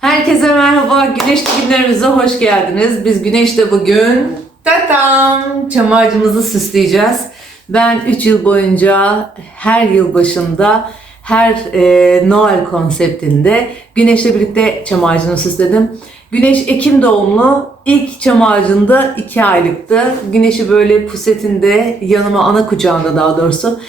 Herkese merhaba. Güneşli günlerimize hoş geldiniz. Biz Güneş'te bugün tatam çam ağacımızı süsleyeceğiz. Ben 3 yıl boyunca her yıl başında her e, Noel konseptinde Güneş'le birlikte çam ağacını süsledim. Güneş Ekim doğumlu. İlk çam ağacında 2 aylıktı. Güneş'i böyle pusetinde yanıma ana kucağında daha doğrusu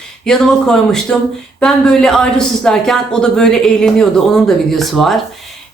yanıma koymuştum. Ben böyle ağacı süslerken o da böyle eğleniyordu. Onun da videosu var.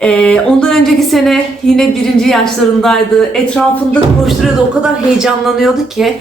Ee, ondan önceki sene yine birinci yaşlarındaydı. Etrafında koşturuyordu. O kadar heyecanlanıyordu ki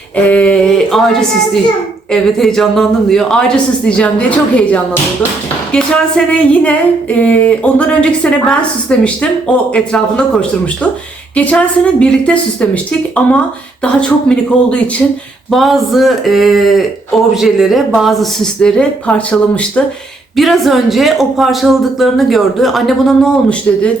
ee, ağacı süsleyeceğim. Evet heyecanlandım diyor. Ağacı süsleyeceğim diye çok heyecanlanıyordu. Geçen sene yine ee, ondan önceki sene ben süslemiştim. O etrafında koşturmuştu. Geçen sene birlikte süslemiştik ama daha çok minik olduğu için bazı ee, objeleri, bazı süsleri parçalamıştı. Biraz önce o parçaladıklarını gördü. Anne buna ne olmuş dedi.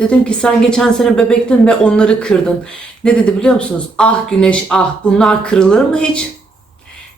Dedim ki sen geçen sene bebektin ve onları kırdın. Ne dedi biliyor musunuz? Ah güneş ah bunlar kırılır mı hiç?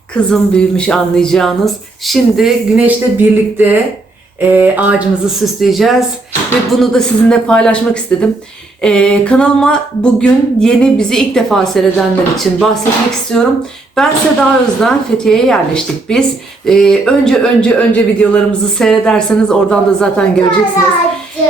Kızım büyümüş anlayacağınız. Şimdi güneşle birlikte e, ağacımızı süsleyeceğiz. Ve bunu da sizinle paylaşmak istedim. E, kanalıma bugün yeni bizi ilk defa seyredenler için bahsetmek istiyorum. Ben Seda Özden, Fethiye'ye yerleştik biz. E, önce önce önce videolarımızı seyrederseniz oradan da zaten göreceksiniz.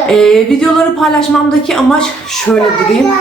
E, videoları paylaşmamdaki amaç şöyle durayım.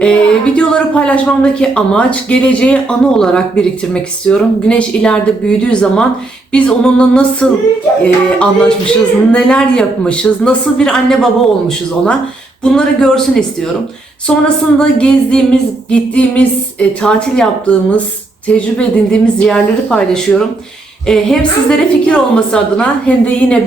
Ee, videoları paylaşmamdaki amaç geleceği anı olarak biriktirmek istiyorum. Güneş ileride büyüdüğü zaman biz onunla nasıl e, anlaşmışız, neler yapmışız, nasıl bir anne baba olmuşuz ona. Bunları görsün istiyorum. Sonrasında gezdiğimiz, gittiğimiz, e, tatil yaptığımız, tecrübe edindiğimiz yerleri paylaşıyorum. E, hem sizlere fikir olması adına hem de yine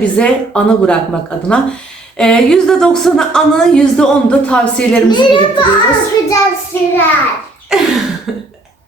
bize anı bırakmak adına. E, %90'ı anı, %10'u da tavsiyelerimizi biriktiriyoruz.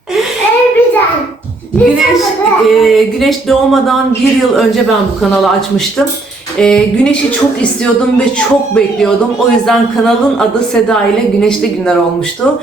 Harbiden. Güneş e, güneş doğmadan bir yıl önce ben bu kanalı açmıştım. E, güneşi çok istiyordum ve çok bekliyordum. O yüzden kanalın adı Seda ile Güneşli Günler olmuştu.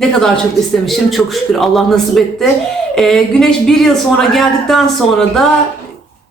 Ne kadar çok istemişim. Çok şükür Allah nasip etti. E, güneş bir yıl sonra geldikten sonra da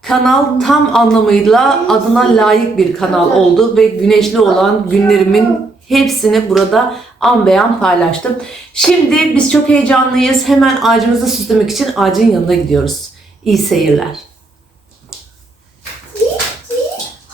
kanal tam anlamıyla adına layık bir kanal oldu ve güneşli olan günlerimin hepsini burada an beyan paylaştım. Şimdi biz çok heyecanlıyız. Hemen ağacımızı süslemek için ağacın yanına gidiyoruz. İyi seyirler.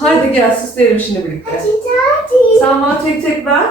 Haydi gel süsleyelim şimdi birlikte. Sen bana tek tek ver.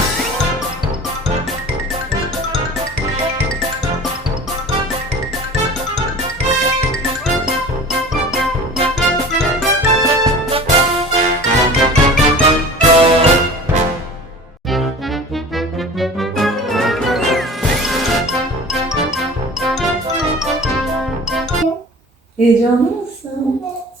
Heyecanlı mısın? Evet.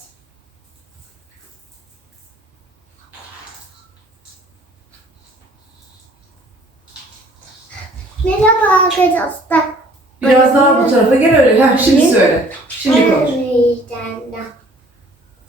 Merhaba arkadaşlar. Biraz daha bu tarafa gel öyle. Ha, şimdi söyle. Şimdi konuş. Annemden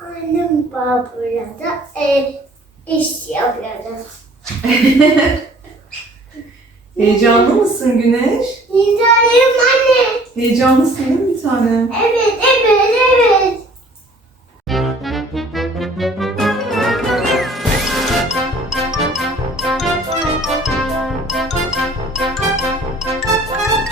Annem babaya da ev iş yapıyoruz. Heyecanlı mısın Güneş? Güzelim anne. Heyecanlısın değil mi bir tane? Evet, evet, evet.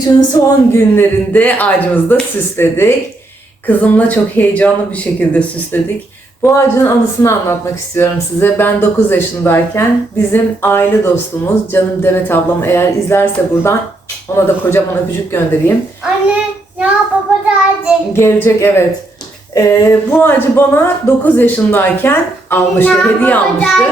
2023'ün son günlerinde ağacımızı da süsledik. Kızımla çok heyecanlı bir şekilde süsledik. Bu ağacın anısını anlatmak istiyorum size. Ben 9 yaşındayken bizim aile dostumuz canım Demet ablam eğer izlerse buradan ona da kocaman öpücük göndereyim. Anne ya baba geldi. Gelecek evet. Ee, bu ağacı bana 9 yaşındayken almıştı, Ya hediye almıştı.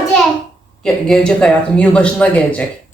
Ge- gelecek hayatım, yılbaşında gelecek.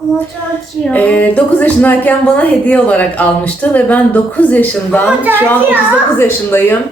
Ama çalışıyor. Ee, 9 yaşındayken bana hediye olarak almıştı ve ben 9 yaşından, Ama şu an ya. 39 yaşındayım.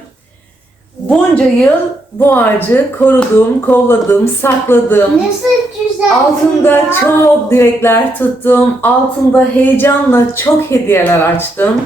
Bunca yıl bu ağacı korudum, kolladım, sakladım. Nasıl güzel. Altında ya. çok dilekler tuttum. Altında heyecanla çok hediyeler açtım.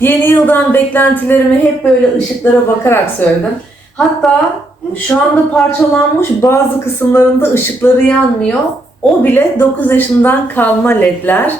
Yeni yıldan beklentilerimi hep böyle ışıklara bakarak söyledim. Hatta şu anda parçalanmış bazı kısımlarında ışıkları yanmıyor. O bile 9 yaşından kalma ledler.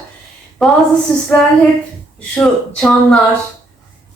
Bazı süsler hep şu çanlar,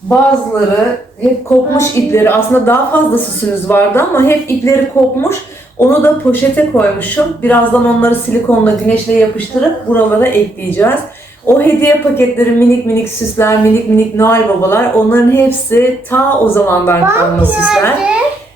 bazıları hep kopmuş ipleri. Aslında daha fazla süsümüz vardı ama hep ipleri kopmuş. Onu da poşete koymuşum. Birazdan onları silikonla güneşle yapıştırıp buralara ekleyeceğiz. O hediye paketleri minik minik süsler, minik minik Noel babalar onların hepsi ta o zamandan kalma süsler.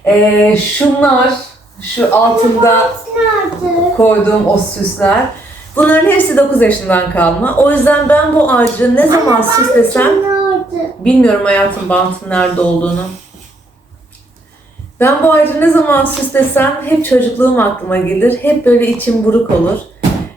Ee, şunlar, şu altında koyduğum o süsler. Bunların hepsi 9 yaşından kalma. O yüzden ben bu ağacı ne zaman süslesem? Bilmiyorum hayatım bantın nerede olduğunu. Ben bu ağacı ne zaman süslesem hep çocukluğum aklıma gelir. Hep böyle içim buruk olur.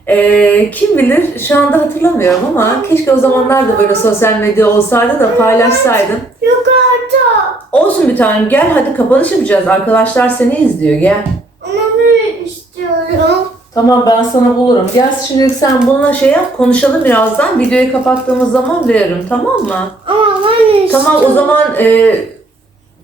Ee, kim bilir şu anda hatırlamıyorum ama keşke o zamanlar da böyle sosyal medya olsaydı da paylaşsaydım. Yukarıda. Olsun bir tanem gel hadi kapanış yapacağız. Arkadaşlar seni izliyor gel. Ama büyük istiyorum. Tamam ben sana bulurum. Gel şimdi sen bununla şey yap konuşalım birazdan. Videoyu kapattığımız zaman veririm tamam mı? Ama ben istiyorum. Tamam o zaman e,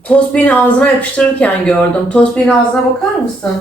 tosbihini ağzına yapıştırırken gördüm. Tosbihini ağzına bakar mısın?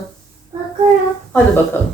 Bakarım. Hadi bakalım.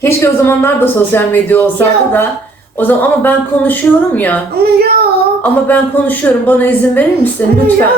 Keşke o zamanlar da sosyal medya olsaydı Yok. da. O zaman ama ben konuşuyorum ya. Ama yok. Ama ben konuşuyorum. Bana izin verir misin lütfen?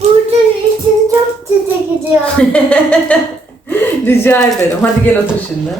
Buradan için çok tete gidiyor. Rica ederim. Hadi gel otur şimdi.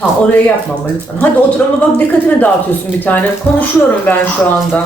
Tamam oraya yapma ama lütfen. Hadi otur ama bak dikkatimi dağıtıyorsun bir tane. Konuşuyorum ben şu anda.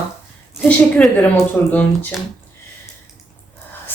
Teşekkür ederim oturduğun için.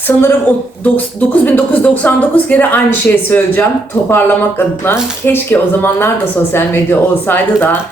Sanırım o dok- 9999 kere aynı şeyi söyleyeceğim. Toparlamak adına. Keşke o zamanlar da sosyal medya olsaydı da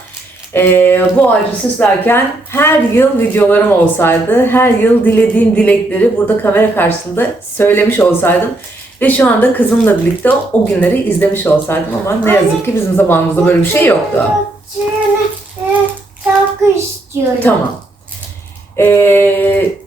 eee, bu ağacı süslerken her yıl videolarım olsaydı. Her yıl dilediğim dilekleri burada kamera karşısında söylemiş olsaydım. Ve şu anda kızımla birlikte o günleri izlemiş olsaydım ama ne yazık ki bizim zamanımızda böyle bir şey yoktu. E, şarkı istiyorum. Tamam. Eee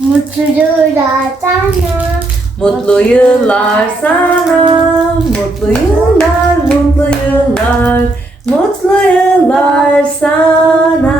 Mutlu yıllar sana. Mutlu yıllar sana, mutlu yıllar, mutlu yıllar, mutlu yıllar sana.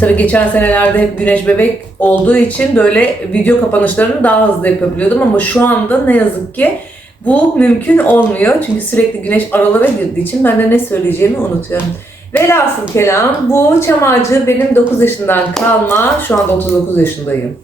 Tabii geçen senelerde hep Güneş Bebek olduğu için böyle video kapanışlarını daha hızlı yapabiliyordum ama şu anda ne yazık ki bu mümkün olmuyor. Çünkü sürekli güneş aralara girdiği için ben de ne söyleyeceğimi unutuyorum. Velhasıl kelam bu çam ağacı benim 9 yaşından kalma. Şu anda 39 yaşındayım.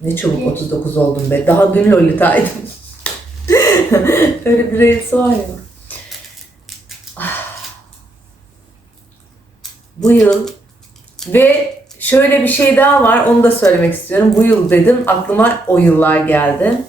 Ne çabuk 39 oldum be. Daha dün Lolita'ydım. Öyle bir reis var ya. Ah. Bu yıl ve şöyle bir şey daha var. Onu da söylemek istiyorum. Bu yıl dedim. Aklıma o yıllar geldi.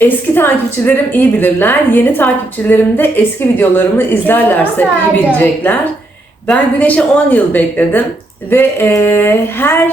Eski takipçilerim iyi bilirler. Yeni takipçilerim de eski videolarımı izlerlerse iyi bilecekler. Ben Güneş'e 10 yıl bekledim ve e, her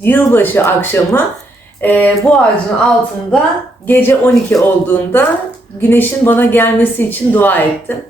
yılbaşı akşamı e, bu ağacın altında gece 12 olduğunda Güneş'in bana gelmesi için dua ettim.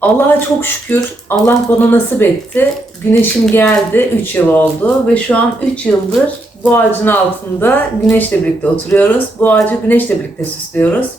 Allah'a çok şükür Allah bana nasip etti. Güneşim geldi 3 yıl oldu ve şu an 3 yıldır bu ağacın altında güneşle birlikte oturuyoruz. Bu ağacı güneşle birlikte süslüyoruz.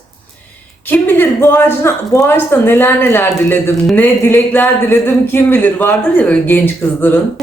Kim bilir bu ağacın bu ağaçta neler neler diledim, ne dilekler diledim kim bilir vardır ya böyle genç kızların.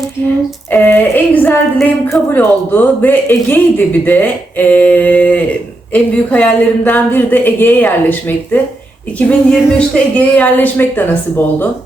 Ee, en güzel dileğim kabul oldu ve Ege'ydi bir de. Ee, en büyük hayallerimden biri de Ege'ye yerleşmekti. 2023'te Ege'ye yerleşmek de nasip oldu.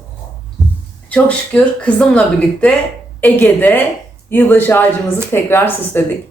Çok şükür kızımla birlikte Ege'de yılbaşı ağacımızı tekrar süsledik.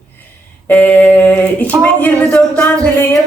Ee, 2024'ten dileyim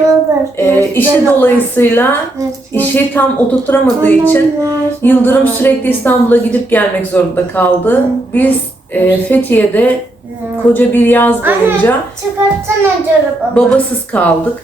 e, işi dolayısıyla işi tam oturtturamadığı için Yıldırım sürekli İstanbul'a gidip gelmek zorunda kaldı. Biz e, Fethiye'de koca bir yaz boyunca babasız kaldık.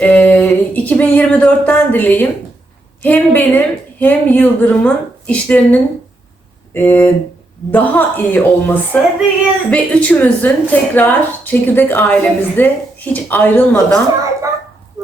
Ee, 2024'ten dileyim. Hem benim hem Yıldırım'ın işlerinin e, daha iyi olması Bebeğim. ve üçümüzün tekrar çekirdek ailemizde hiç ayrılmadan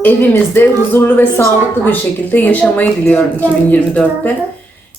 evimizde huzurlu ve sağlıklı bir şekilde yaşamayı diliyorum 2024'te.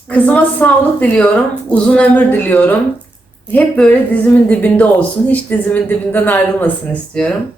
Kızıma sağlık diliyorum, uzun ömür diliyorum. Hep böyle dizimin dibinde olsun, hiç dizimin dibinden ayrılmasın istiyorum.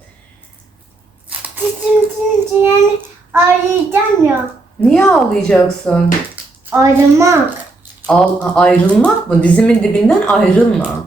Cicim cicim yani arayacağım ya. Niye ağlayacaksın? Aramak. Al, ayrılmak mı? Dizimin dibinden ayrılma.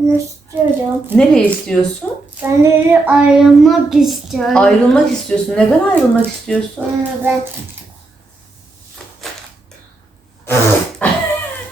Onu istiyorum. Nereye istiyorsun? Ben de ayrılmak istiyorum. Ayrılmak istiyorsun. Neden ayrılmak istiyorsun? Ee, Ben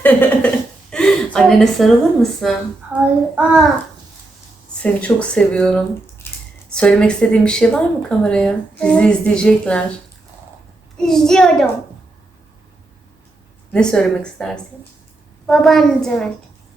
Annene sarılır mısın? hayır. Aa, Seni çok seviyorum. Söylemek istediğin bir şey var mı kameraya? Sizi izleyecekler. izliyorum. Ne söylemek istersin? Babaannem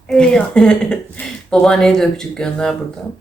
ölüyor. Babaanneye de öpücük gönder buradan.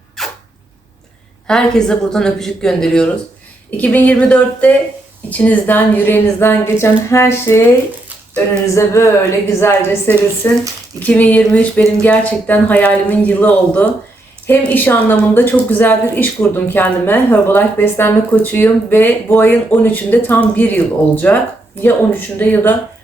Herkese buradan öpücük gönderiyoruz. 2024'te içinizden, yüreğinizden geçen her şey önünüze böyle güzelce serilsin. 2023 benim gerçekten hayalimin yılı oldu. Hem iş anlamında çok güzel bir iş kurdum kendime. Herbalife beslenme koçuyum ve bu ayın 13'ünde tam bir yıl olacak. Ya 13'ünde ya da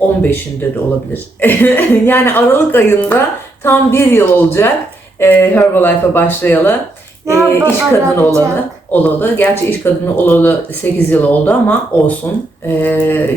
15'inde de olabilir. yani Aralık ayında tam bir yıl olacak e, Herbalife'a başlayalı. E, iş kadını olalı, olalı. Gerçi iş kadını olalı 8 yıl oldu ama olsun. E,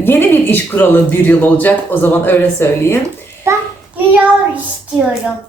yeni bir iş kuralı bir yıl olacak. O zaman öyle söyleyeyim. ben miyav istiyorum.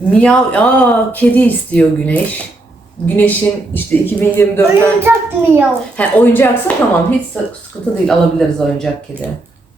Miyav, aa kedi istiyor Güneş. Güneş'in işte 2024'ten... Oyuncak miyav. He, oyuncaksa tamam hiç sıkıntı değil alabiliriz oyuncak kedi.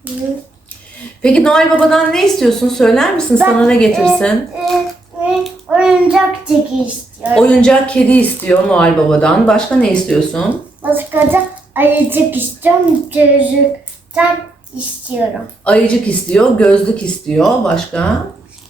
Hı. Peki Noel Baba'dan ne istiyorsun? Söyler misin? Sana ne getirsin? E, e, e, oyuncak çeki istiyorum. Oyuncak kedi istiyor Noel Baba'dan. Başka ne istiyorsun? Başka da ayıcık istiyorum. Gözlükten istiyorum. Ayıcık istiyor, gözlük istiyor. Başka?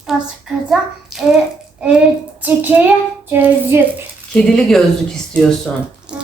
Başka da e, e, çekeri gözlük. Kedili gözlük istiyorsun. Hı.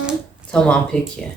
Tamam peki.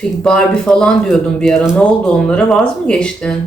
Peki Barbie falan diyordun bir ara. Ne oldu onlara? Vaz mı geçtin?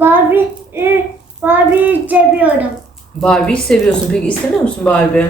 Barbie, e, Barbie'yi seviyorum. Barbie'yi seviyorsun. Peki istemiyor musun Barbie?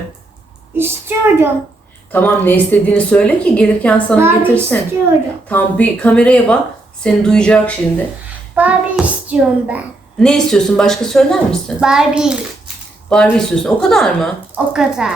İstiyorum. Tamam ne istediğini söyle ki gelirken sana Barbie getirsin. istiyorum. Tamam bir kameraya bak. Seni duyacak şimdi. Barbie istiyorum ben. Ne istiyorsun? Başka söyler misin? Barbie. Barbie istiyorsun. O kadar mı? O kadar.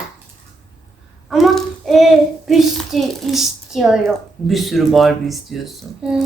Ama e, bir sürü istiyorum. Bir sürü Barbie istiyorsun. Hı.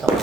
Tamam.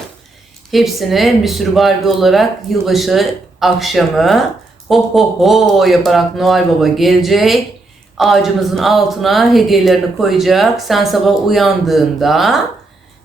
Hepsini bir sürü Barbie olarak yılbaşı akşamı ho ho ho yaparak Noel Baba gelecek. Ağacımızın altına hediyelerini koyacak. Sen sabah uyandığında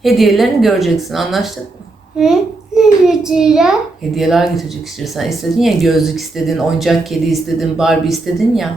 hediyelerini göreceksin. Anlaştık mı? Hı? Ne getiriyor? Hediyeler getirecek işte. Sen istedin ya gözlük istedin, oyuncak kedi istedin, Barbie istedin ya.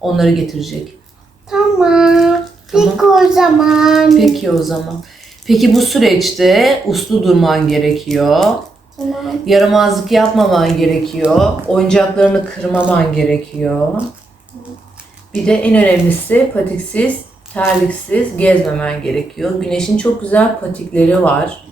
Onları getirecek. Tamam. Peki o zaman. Peki o zaman. Peki bu süreçte uslu durman gerekiyor. Tamam. Yaramazlık yapmaman gerekiyor. Oyuncaklarını kırmaman gerekiyor. Bir de en önemlisi patiksiz, terliksiz gezmemen gerekiyor. Güneşin çok güzel patikleri var.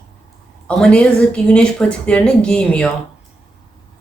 Ama ne yazık ki güneş patiklerini giymiyor.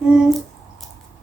Hı.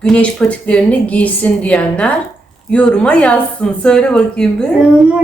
Güneş patiklerini giysin diyenler yoruma yazsın. Söyle bakayım bir. Yoruma.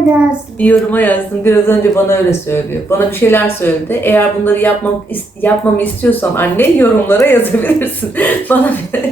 Bir yoruma yazsın. Biraz önce bana öyle söylüyor. Bana bir şeyler söyledi. Eğer bunları yapmam, yapmamı istiyorsan anne yorumlara yazabilirsin. bana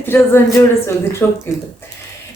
biraz önce öyle söyledi. Çok güldüm.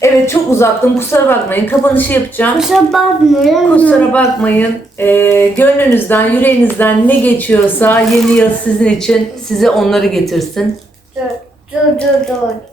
Evet çok uzattım. Kusura bakmayın. Kapanışı yapacağım. Kusura bakmıyorum. Kusura bakmayın. Ee, gönlünüzden, yüreğinizden ne geçiyorsa yeni yıl sizin için size onları getirsin. Dur, dur, dur, dur.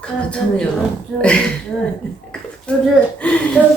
Kapatamıyorum.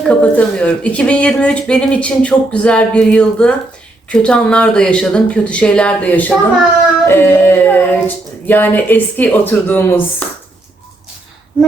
Kapatamıyorum. 2023 benim için çok güzel bir yıldı. Kötü anlar da yaşadım, kötü şeyler de yaşadım. Tamam. Ee, yani eski oturduğumuz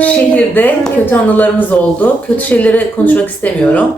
şehirde kötü anılarımız oldu. Kötü şeyleri konuşmak istemiyorum.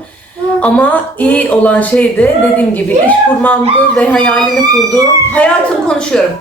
Ama iyi olan şey de dediğim gibi iş kurmamdı ve hayalini kurduğum, hayatım konuşuyorum.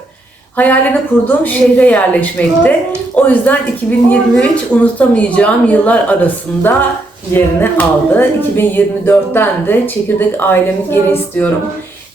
Hayalini kurduğum şehre yerleşmekti. O yüzden 2023 unutamayacağım yıllar arasında yerini aldı. 2024'ten de çekirdek ailemi geri istiyorum.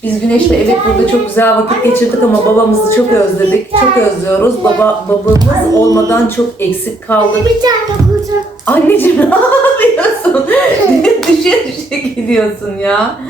Biz Güneş'le evet burada çok güzel vakit geçirdik ama babamızı çok özledik. Çok özlüyoruz. Baba babamız olmadan çok eksik kaldık. Bir tane. Anneciğim ne yapıyorsun? düşe düşe gidiyorsun ya.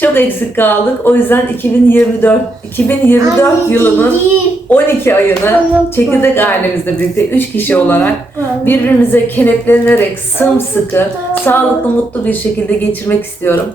Çok eksik kaldık. O yüzden 2024 2024 yılının 12 ayını çekirdek ailemizle birlikte 3 kişi olarak birbirimize kenetlenerek sımsıkı, sağlıklı, mutlu bir şekilde geçirmek istiyorum.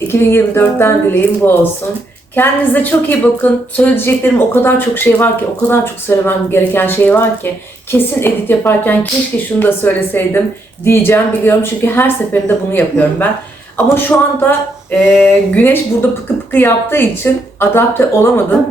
2024'ten dileğim bu olsun. Kendinize çok iyi bakın. Söyleyeceklerim o kadar çok şey var ki, o kadar çok söylemem gereken şey var ki. Kesin edit yaparken keşke şunu da söyleseydim diyeceğim biliyorum. Çünkü her seferinde bunu yapıyorum ben. Ama şu anda e, güneş burada pıkı pıkı yaptığı için adapte olamadım.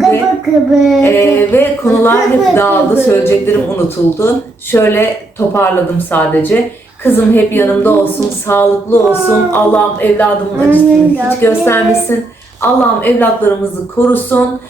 ve ee, ve konular hep dağıldı, söyleyeceklerim unutuldu. Şöyle toparladım sadece. Kızım hep yanımda olsun, sağlıklı olsun. Allah'ım evladımın acısını hiç göstermesin. Allah'ım evlatlarımızı korusun.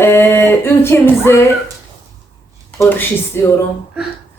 Ee, ülkemize barış istiyorum.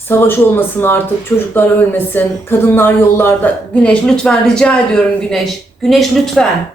Savaş olmasın artık, çocuklar ölmesin, kadınlar yollarda. Güneş lütfen rica ediyorum Güneş. Güneş lütfen.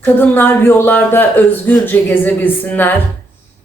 Kadınlar yollarda özgürce gezebilsinler.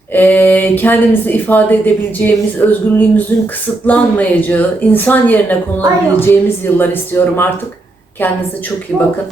Ee, kendimizi ifade edebileceğimiz, özgürlüğümüzün kısıtlanmayacağı, insan yerine konulabileceğimiz yıllar istiyorum artık. Kendinize çok iyi bakın.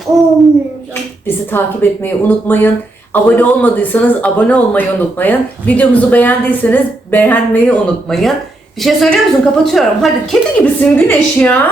Bizi takip etmeyi unutmayın. Abone olmadıysanız abone olmayı unutmayın. Videomuzu beğendiyseniz beğenmeyi unutmayın. Bir şey söylüyor musun? Kapatıyorum. Hadi kedi gibisin Güneş ya.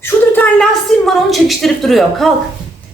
Şurada bir tane lastiğim var onu çekiştirip duruyor. Kalk.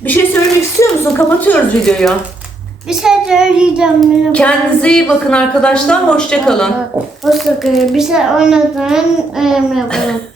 Bir şey söylemek istiyor musun? Kapatıyoruz videoyu. Bir şey söyleyeceğim. Kendinize iyi bakın arkadaşlar. Hoşçakalın. Hoşçakalın. Bir şey oynadın. Yapalım.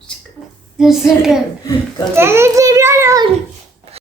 Hoşçakalın. Seni seviyorum.